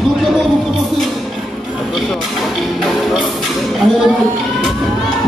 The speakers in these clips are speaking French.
東京ドーあ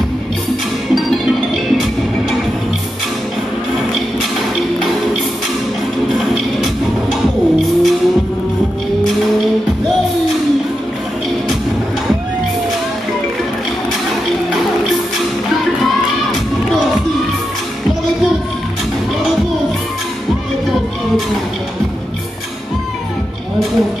Thank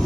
you.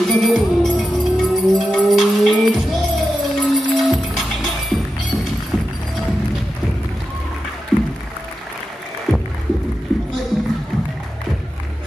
Tu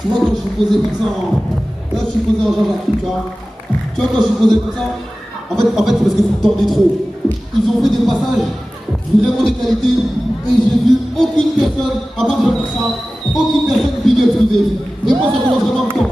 vois, quand je suis posé comme ça, là je suis posé en Jean-Jacques, tu vois. Tu vois, quand je suis posé comme ça, en fait, en fait c'est parce que vous tendez trop. Ils ont fait des passages vraiment de qualité et j'ai vu aucune personne, à part de ça, aucune personne big up privé. Et moi, ça commence vraiment à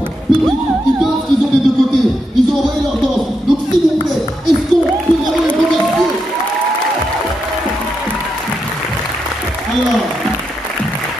Alors,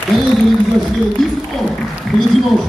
D'ailleurs, ils ont les visages serrés. Doucement, pour les dimanches.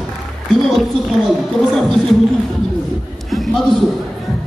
Demain, on va tous au travail. Commencez à apprécier vos tours pour dimanche. Attention.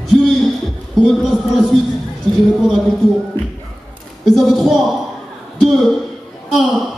Jury, pour une place pour la suite, je dis répondre à quel tour. Et ça fait 3, 2, 1. Tell extra motion.